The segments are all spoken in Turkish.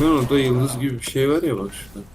Ne orada yıldız gibi bir şey var ya bak şurada.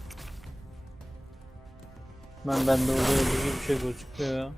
Ben bende orada öyle bir şey gözükmüyor ya.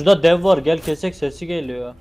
Burada dev var gel kesek sesi geliyor.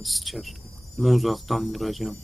Mağarına sıçar. Ama uzaktan vuracağım.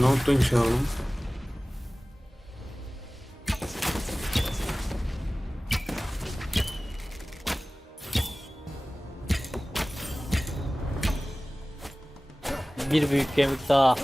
Ne yaptın Şahin? Bir büyük gemik daha.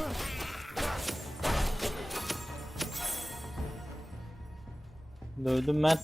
Dövdüm ben.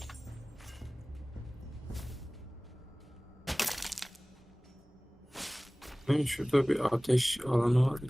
Ben şurada bir ateş alanı var ya.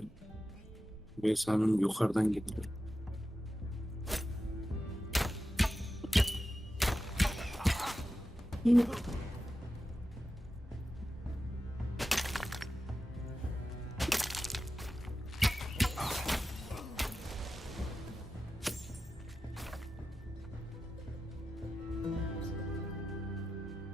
Ve sanırım yukarıdan gidiyor.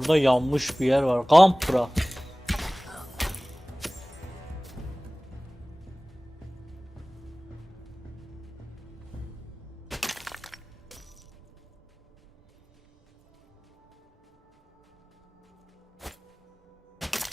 Burada yanmış bir yer var. Kamp bura.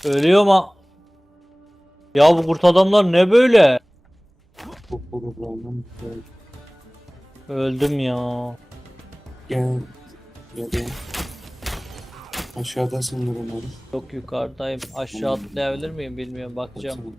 Ölüyor mu? Ya bu kurt adamlar ne böyle? Öldüm ya. gel gel aşağıdasın umarım. Çok yukarıdayım. Aşağı atlayabilir miyim bilmiyorum. Bakacağım.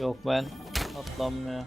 Yok ben atlanmıyor.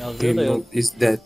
Yazıyor da yok. İs dead.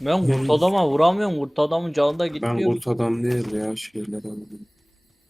Ben kurt adama vuramıyorum. Kurt adamın canı da Ben gitmiyor. kurt adam değil ya şeyler alalım.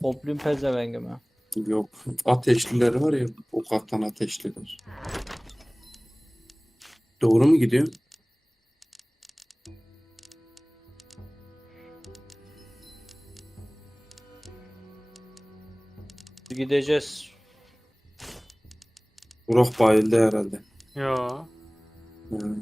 Goblin pezevengi mi? Yok ateşliler var ya ok atan ateşliler. Doğru mu gidiyor? Gideceğiz. Burak bayıldı herhalde. Ya. Yani.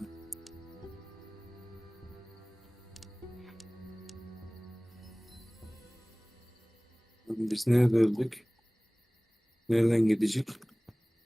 Biz nerede öldük? Nereden gidecek?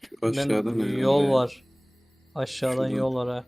Şu Ben aşağıdan herhalde. yol var. Aşağıdan Şuradan. yol var ha.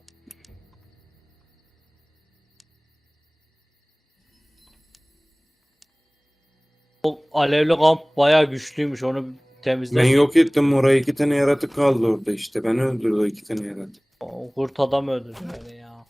O alevli kamp bayağı güçlüymüş. Onu temizle. Ben yok ettim oraya iki tane yaratık kaldı orada işte. Ben öldürdü o iki tane yaratık. O Kurt adam öldürdü beni ya.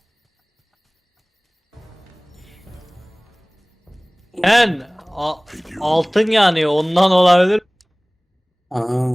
Ben a- altın yani ondan olabilir. Aa.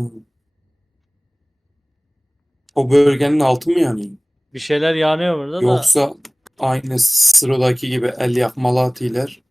O bölgenin altı mı yanıyor? Bir şeyler yanıyor burada da. Yoksa aynı sıradaki gibi el yakmalı atiler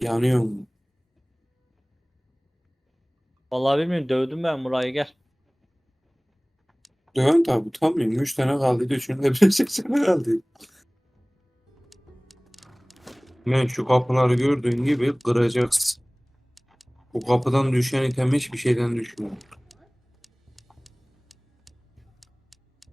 yanıyor mu? Vallahi bilmiyorum dövdüm ben burayı gel. Döven tabi utanmayayım. Üç tane kaldıydı. Üçünü de bir seçene kaldı. Ben şu kapıları gördüğün gibi kıracaksın. Bu kapıdan düşen item hiçbir şeyden düşmüyor.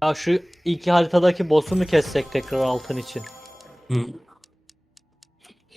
Ya şu iki haritadaki boss'u mu kessek tekrar altın için? Hı.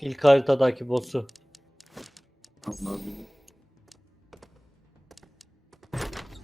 İlk haritadaki boss'u. Anladım.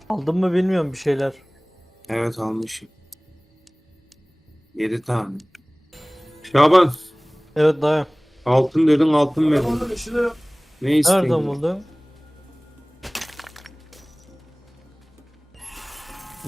Aldın mı bilmiyorum bir şeyler. Evet almışım. Yedi tane. Şaban Evet dayı. altın dedin altın verdin. Ne istiyorsun? Nereden buldun?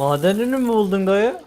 Madenini mi buldun dayı?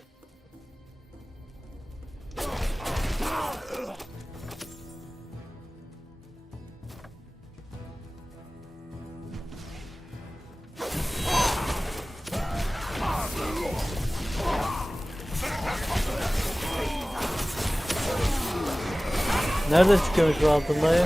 Nerede çıkıyormuş bu altın dayı?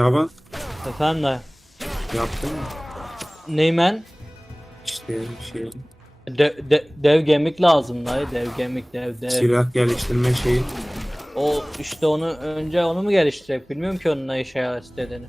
Şaban Efendim dayı. yaptın mı? Neymen? İşte şey De, de- dev gemik lazım dayı. Dev gemik dev dev. silah geliştirme şeyi. O işte onu önce onu mu geliştirek bilmiyorum ki onun ne işe yarar istediğini.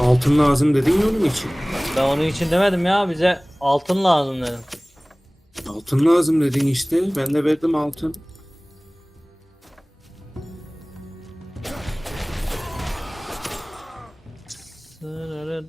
Altın lazım dedin ya onun için. Ben onun için demedim ya bize altın lazım dedim. Altın lazım dedin işte. Ben de verdim altın.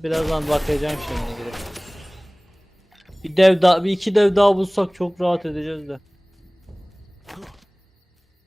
Birazdan bakacağım şimdi gidip. Bir dev daha bir iki dev daha bulsak çok rahat edeceğiz de.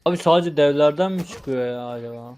Abi sadece devlerden mi çıkıyor ya acaba?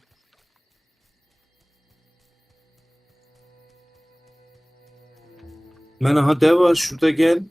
Ben aha dev var şurada gel.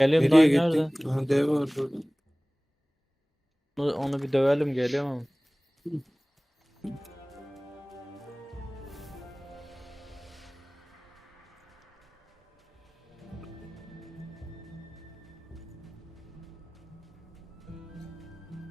Geliyorum Nereye daha nerede? gittin? Aha dev var burada. Onu, onu bir dövelim geliyor mu?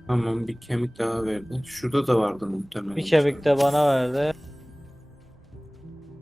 Tamam bir kemik daha verdi. Şurada da vardı muhtemelen. Bir kemik de bana verdi.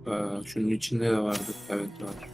Aa, şunun içinde de vardı. Evet var.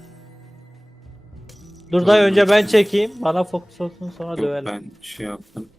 Dur dayı önce ben çekeyim. Bana fokus olsun sonra Yok, dövelim. ben şey yaptım.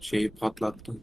Şeyi patlattım.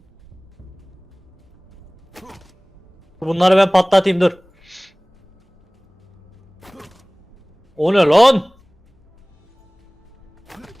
Bunları ben patlatayım dur. O ne lan?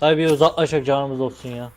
Dayı bir uzaklaşak canımız olsun ya.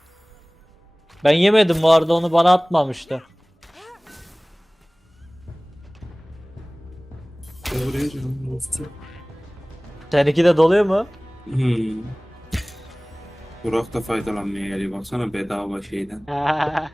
Ben yemedim bu arada onu bana atmamıştı. Oraya canım dostum. Seninki de doluyor mu? Hmm. Burak da faydalanmaya geliyor. Baksana bedava şeyden.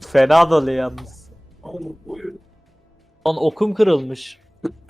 Fena doluyor yalnız. Lan okum kırılmış.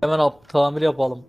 Hemen tamir yapalım.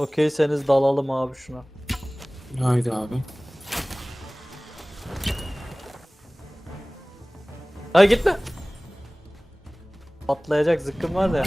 Okeyseniz dalalım abi şuna. Haydi abi. Hayır gitme. Patlayacak zıkkım var da.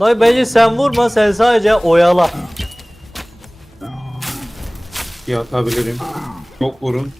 Dayı bence sen vurma sen sadece oyala. Yatabilirim. Çok vurun.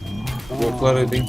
Boklar edin.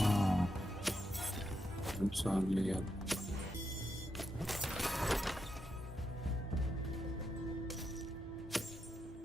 Bir saniye ya.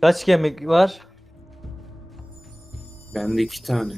Kaç kemik var? Bende iki tane.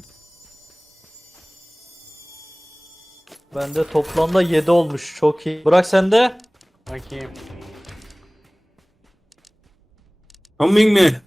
Bende toplamda 7 olmuş çok iyi. Bırak sende. Bakayım. Coming mi?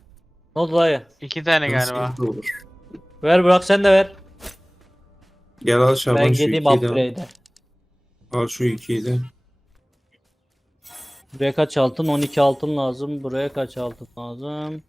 Ne oldu dayı? İki tane galiba. Sıkıntı olur. Ver bırak sen de ver. Gel al Şaban ben şu gideyim ikiyi de. upgrade'e. Al şu ikiyi de. Buraya kaç altın? 12 altın lazım. Buraya kaç altın lazım?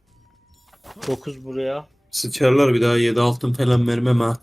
9 buraya. Sıçarlar bir daha 7 altın falan vermem ha.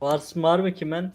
Varsın var mı kimen?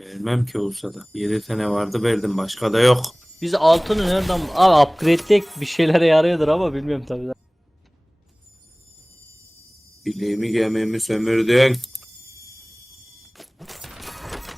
Vermem ki olsa da. 7 tane vardı verdim başka da yok. Biz altını nereden... Abi upgrade'lik bir şeylere yarıyordur ama bilmiyorum tabii. Bileğimi gemiğimi sömürdün.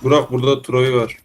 Burak burada Troy var.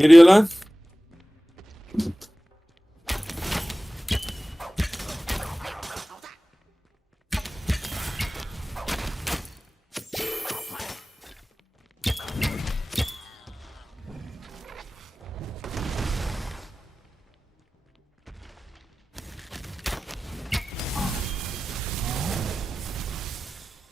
Nereye lan?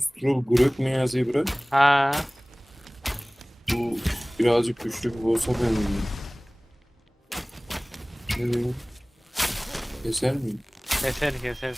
Troll Grök mü yazıyı bırak. Ha. Bu birazcık güçlü bir boss'a benziyor. Ne diyor? Keser miyim? Keser keser.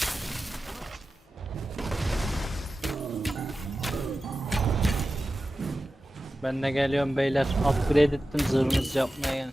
Ben de geliyorum beyler. Upgrade ettim zırhınız yapmaya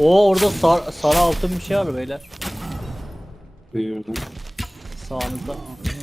Oo orada sar- sarı altın bir şey var beyler. Duyuyorum. Sağınızda.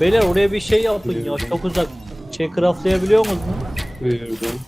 Beyler oraya bir şey yapın ya çok uzak. Şey craftlayabiliyor musunuz? Duyurdum.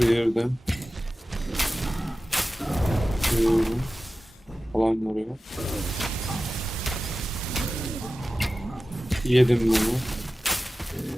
Duyurdum. Duyurdum. Falan vuruyor. Yedim bunu.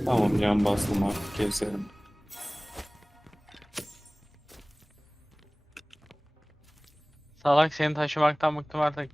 Tamam can bastım artık keserim. Salak seni taşımaktan bıktım artık.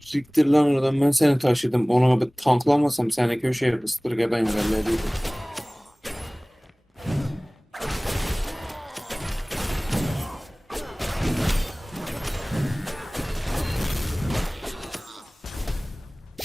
Siktir lan oradan ben seni taşıdım. Onu bir tanklamasam seni köşeye kıstır ben yerlerdeydim.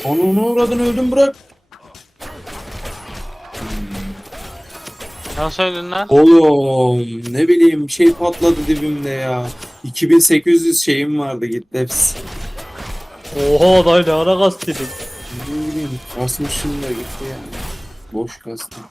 Onu ne uğradın öldüm bırak. Nasıl öldün lan? Oğlum ne bileyim bir şey patladı dibimde ya. 2800 şeyim vardı gitti hepsi. Oha dayı ne ara kastedin. Ne bileyim kasmışım da gitti yani. Boş kastım.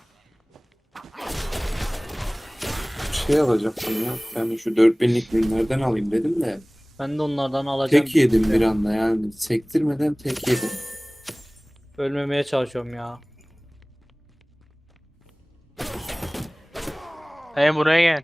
Şey alacaktım ya. Yani şu 4000'lik ürünlerden alayım dedim de. Ben de onlardan alacağım. Tek yedim bir anda yani. Sektirmeden tek yedim. Ölmemeye çalışıyorum ya. Hey buraya gel.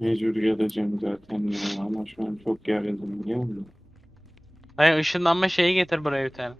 Mecbur geleceğim zaten ya. Ama şu an çok gerildim biliyor musun? Hey ışınlanma şeyi getir buraya bir tane.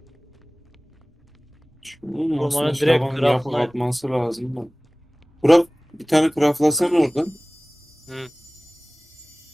Oğlum aslında direkt craftla- yapıp atması lazım da. Burak bir tane craftlasana oradan. Hı.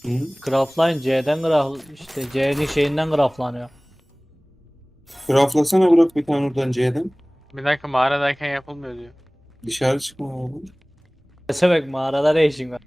Hı? Craftline C'den craft işte C'nin şeyinden craftlanıyor. Craftlasana Burak bir tane oradan C'den. Bir dakika mağaradayken yapılmıyor diyor. Dışarı çıkma oğlum. Sebek mağarada ne işin var?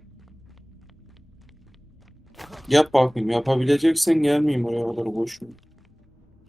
Yap bakayım. Yapabileceksen gelmeyeyim oraya kadar boş ver.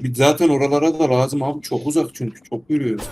Bir zaten oralara da lazım abi. Çok uzak çünkü. Çok yürüyoruz.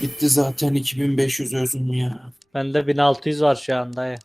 Gitti zaten 2500 özüm ya. Bende 1600 var şu anda. dayı.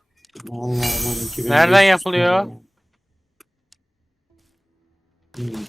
Vallahi lan 2500. Nereden yapılıyor?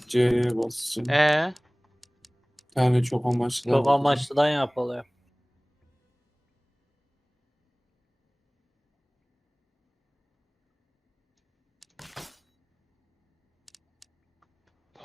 C'ye basacağım. Ee, Bir tane çok amaçlı. Çok amaçlıdan yapılıyor.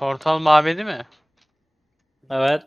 Portal mabedi mi? Evet.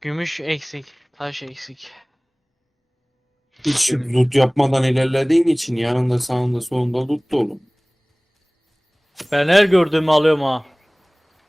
Gümüş eksik, taş eksik. Hiç loot yapmadan ilerlediğin için yanında sağında solunda loot dolu. Ben her gördüğümü alıyorum ha.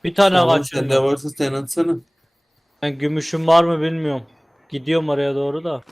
Bir tane Tamam, kaçırdım. sende varsa sen atsana. Ben gümüşüm var mı bilmiyorum. Gidiyorum oraya doğru da.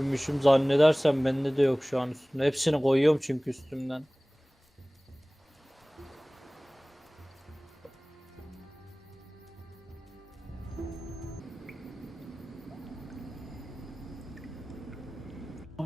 Gümüşüm zannedersem bende de yok şu an üstümde. Hepsini koyuyorum çünkü üstümden.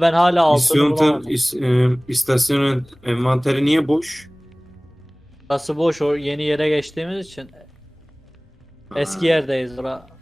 Ben hala altını İstasyon, bulamadım. is, e, istasyonun envanteri niye boş? Burası boş o yeni yere geçtiğimiz için. Eski yerdeyiz bura.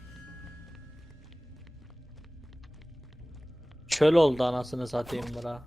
Çöl oldu anasını satayım bura.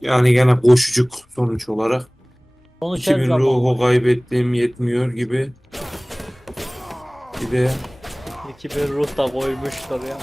Yani gene boşucuk sonuç olarak. Her 2000 zaman ruhu kaybettiğim yetmiyor gibi. Bir de 2000 ruh da koymuştur ya.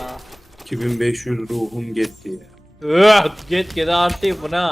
2500 ruhum gitti ya. Öh, git git artık bu ne?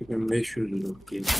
2500 ruh gitti.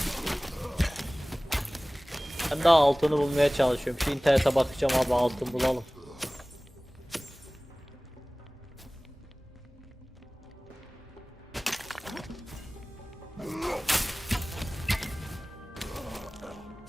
Ben daha altını bulmaya çalışıyorum. Şu internete bakacağım abi altın bulalım.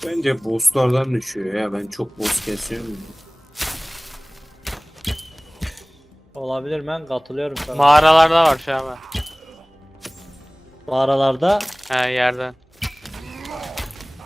Bence bosslardan düşüyor ya. Ben çok boss kesiyorum. Olabilir ben katılıyorum sana. Mağaralarda var şu an. ben. Mağaralarda He yerden.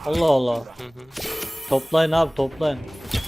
Allah Allah. Hı hı. Toplayın abi toplayın.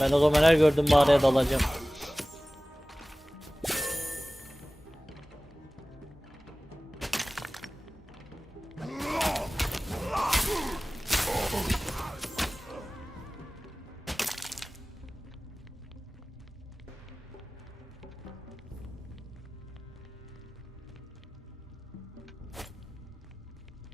Ben o zaman her gördüğüm mağaraya dalacağım.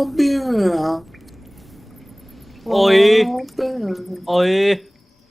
Abi. Oy. Ay.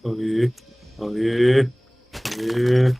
Ay. Ay. Ay.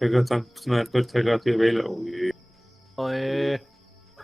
Tek atan sniper tek atıyor beyler. Oy. Ay.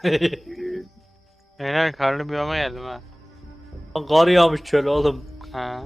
Beyler karlı biyoma geldim ha. Kar yağmış çöl oğlum. Ha.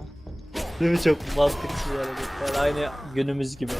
Değil mi çok mantıksız hareketler. Aynı günümüz gibi.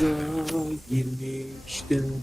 Denize girmiştim.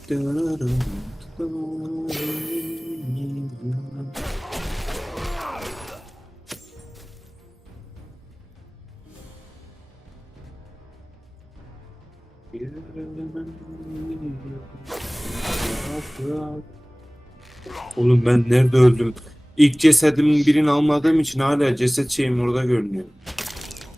Oğlum ben nerede öldüm? İlk cesedimin birini almadığım için hala ceset şeyim orada görünüyor.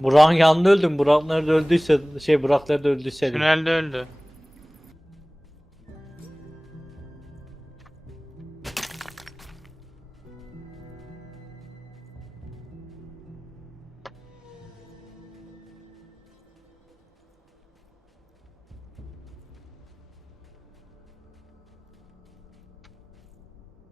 Burak'ın yanında öldüm. Burak nerede öldüyse şey Burak nerede öldüyse. Tünelde öldü.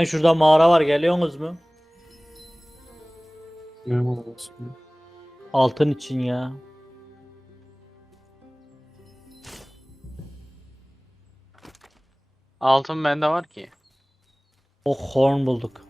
Ben şurada mağara var geliyorsunuz mu? Ne olsun? Altın için ya. Altın bende var ki. Oh horn bulduk.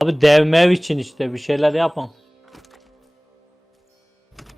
Abi dev mev için işte bir şeyler yapın.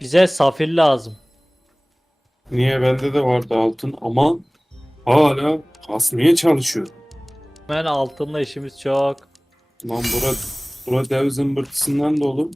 Bize safir lazım. Niye bende de vardı altın ama hala kasmaya çalışıyor. Ben altınla işimiz çok. Lan bura, bura dev zımbırtısından dolu.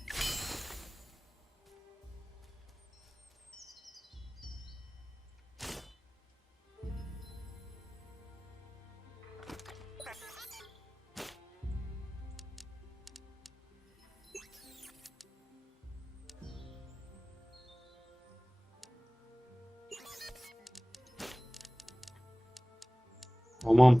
Tamam.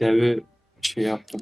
Devi şey yaptım.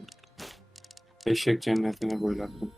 Eşek cennetine boylattım.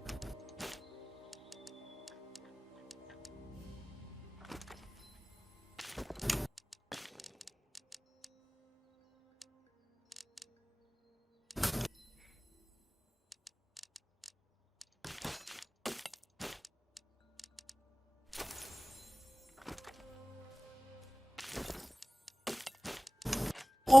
Hmm,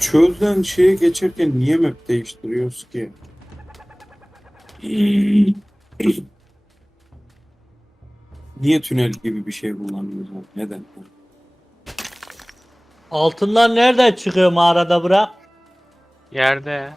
çölden şeye geçerken niye map değiştiriyoruz ki? Niye tünel gibi bir şey kullanıyoruz? abi? Neden? Altınlar nereden çıkıyor mağarada Burak? Yerde.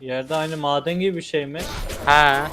Yerde aynı maden gibi bir şey mi? Ha.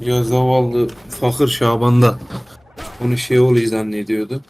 Ya zavallı fakir Şaban da onu şey oluyor zannediyordu.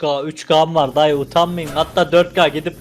3K 3K'm var dayı utanmayın. Hatta 4K gidip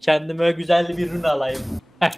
kendime güzel bir ürün alayım.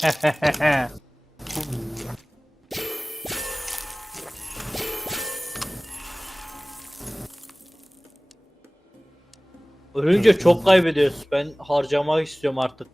Ölünce çok kaybediyoruz. Ben harcamak istiyorum artık.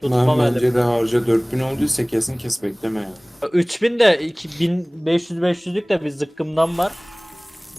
Tutmam Ben elim. bence de harca 4000 olduysa kesin kes bekleme ya. 3000 de 2500 500'lük de bir zıkkımdan var.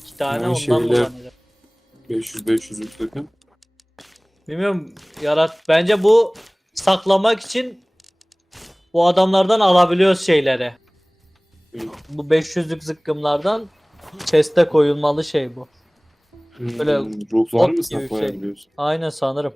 İki tane Ben ondan şeyler-. 500 500 takım. Bilmiyorum yarat. Bence bu saklamak için bu adamlardan alabiliyoruz şeyleri. Bu 500'lük zıkkımlardan chest'e koyulmalı şey bu. Böyle Hmm, ruhlar ot mı bir şey. saklayabiliyorsun? Aynen sanırım.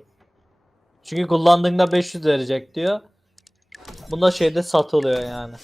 Çünkü kullandığında 500 verecek diyor. Bunda şeyde satılıyor yani.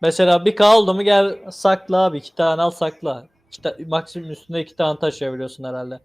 Mesela bir K oldu mu gel sakla abi. iki tane al sakla. İki ta- maksimum üstünde iki tane taşıyabiliyorsun herhalde.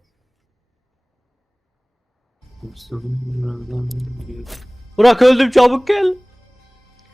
Burak öldüm çabuk gel.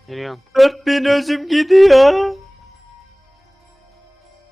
Geliyorum. 4000 özüm gidiyor.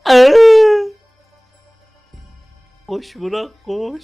Aa! Koş Burak koş.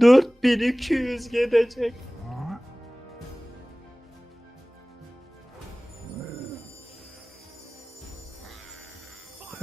4200 gidecek.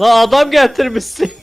La adam getirmişsin.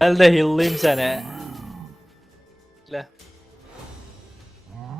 Gel de heal'layım seni.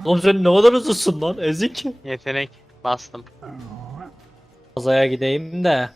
Oğlum sen ne kadar hızlısın lan ezik. Yetenek bastım. Kazaya gideyim de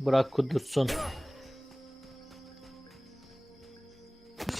bırak kudursun.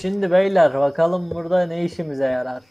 Şimdi beyler bakalım burada ne işimize yarar.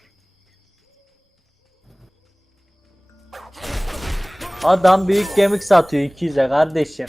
Adam büyük gemik satıyor 200'e kardeşim.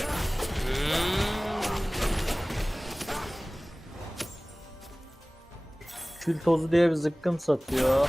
Kül tozu diye bir zıkkım satıyor.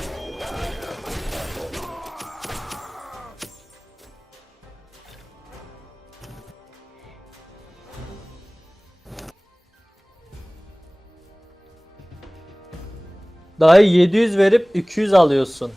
Daha 700 verip 200 alıyorsun.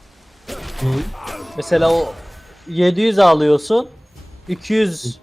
Mesela o 700 alıyorsun. 200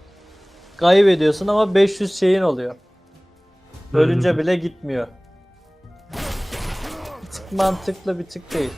kaybediyorsun ama 500 şeyin oluyor. Ölünce bile gitmiyor. Bir tık mantıklı bir tık değil.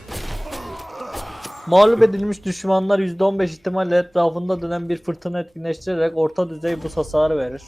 Mağlup edilmiş düşmanlar %15 ihtimalle etrafında dönen bir fırtına etkinleştirerek orta düzey buz hasarı verir.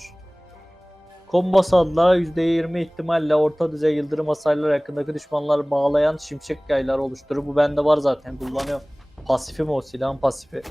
Combo sallar %20 ihtimalle orta düzey yıldırım hasarları yakındaki düşmanları bağlayan şimşek yayları oluşturur. Bu bende var zaten kullanıyorum. Pasifim o silahın pasifi.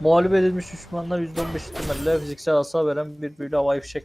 Mağlup edilmiş düşmanlar %15 ihtimalle fiziksel hasar veren bir büyülü havai fişek.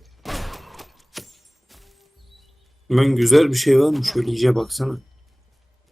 Ben güzel bir şey var mı? Şöyle iyice baksana.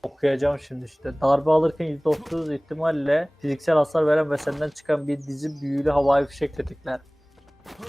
Okuyacağım şimdi işte. Darbe alırken %30 ihtimalle fiziksel hasar veren ve senden çıkan bir dizi büyülü havai fişek tetikler.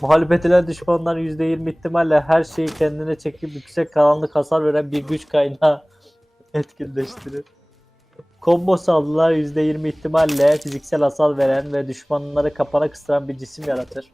Mağlup edilen düşmanlar %20 ihtimalle her şeyi kendine çekip yüksek karanlık hasar veren bir güç kaynağı etkinleştirir. Combo saldırılar %20 ihtimalle fiziksel hasar veren ve düşmanları kapana kıstıran bir cisim yaratır.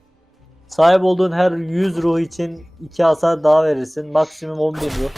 Sahip olduğun her 100 ruh için 2 hasar daha verirsin. Maksimum 10.000 ruh.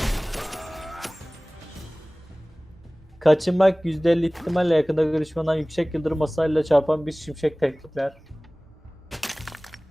Kaçınmak %50 ihtimalle yakında düşmandan yüksek yıldırım hasarıyla çarpan bir şimşek tehditler.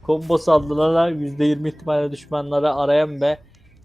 Combo saldırılarla %20 ihtimalle düşmanları arayan ve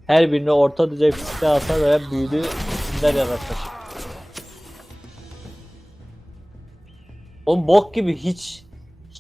her birine orta düzey fiziksel hasar veren büyülü isimler yaratır. Oğlum bok gibi hiç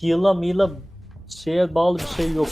heal'a meal'a şeye bağlı bir şey yok.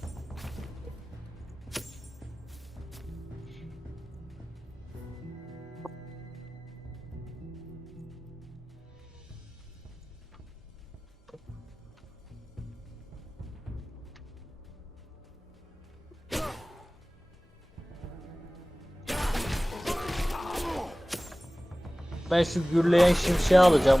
Ben şu gürleyen şimşeği alacağım.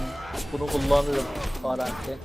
Bunu kullanırım garanti.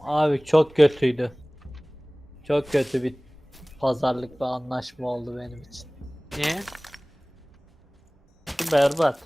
Abi çok kötüydü. Çok kötü bir pazarlık ve anlaşma oldu benim için. Niye? Berbat.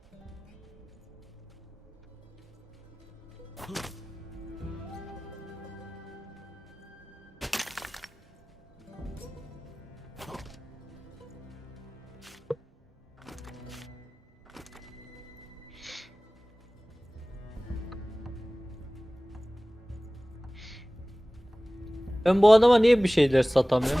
Ben bu adama niye bir şeyler satamıyorum?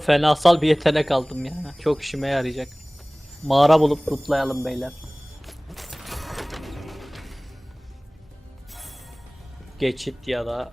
Fenasal bir yetenek aldım ya. Çok işime yarayacak. Mağara bulup tutlayalım beyler. Geçit ya da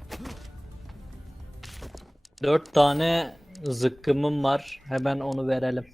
Dört tane zıkkımım var. Hemen onu verelim.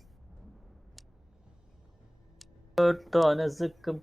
Dört tane zıkkım.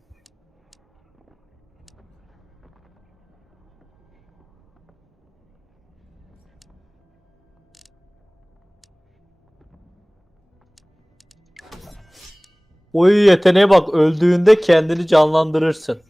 Oy yeteneğe bak öldüğünde kendini canlandırırsın.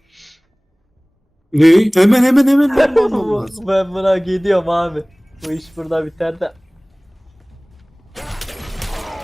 Ne? Hemen hemen hemen. hemen olmaz. ben buna gidiyorum abi. Bu iş burada biter de.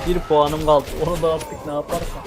Bir puanım kaldı. Onu da artık ne yaparsam.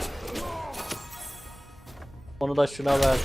Onu da şuna ver.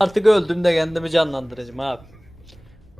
Artık öldüm de kendimi canlandıracağım abi.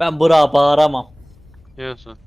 Ben bura bağıramam. Diyorsun.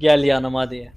Gel yanıma diye.